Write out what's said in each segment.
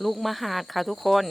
ลูกมหาดค่ะทุกคน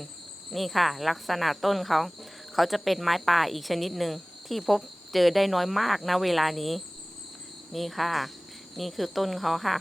นี่ค่ะ ลักษณะต้นเขา เขาจะเป็นไม้ป่าอีกชนิดหนึ่งที่พบเจอได้น้อยมากนะเวลานี้ นี่ค่ะ นี่คือต้นเขาค่ะ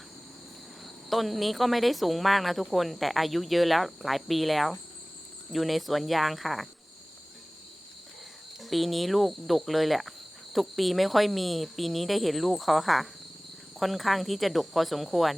ต้นนี้ก็ไม่ได้สูงมากนะทุกคน แต่อายุเยอะแล้วหลายปีแล้ว อยู่ในสวนยางค่ะ ปีนี้ลูกดกเลยแหละ ทุกปีไม่ค่อยมี ปีนี้ได้เห็นลูกเขาค่ะ ค่อนข้างที่จะดกพอสมควร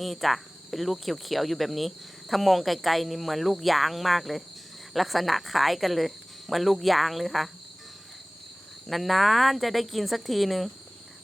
นี่จ้ะ เป็นลูกเขียวๆอยู่แบบนี้ ถ้ามองไกลๆนี่เหมือนลูกยางมากเลย ลักษณะคล้ายกันเลย เหมือนลูกยางเลยค่ะ นานๆจะได้กินสักทีหนึ่ง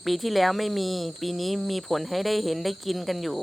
ปีที่แล้วไม่มี ปีนี้มีผลให้ได้เห็นได้กินกันอยู่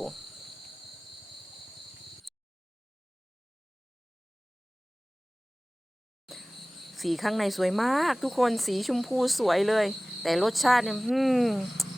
สีข้างในสวยมากทุกคนสีชมพูสวยเลย แต่รสชาติเนี่ยอืม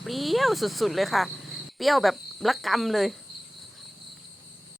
เปรี้ยวสุดๆเลยค่ะ เปรี้ยวแบบละกำเลย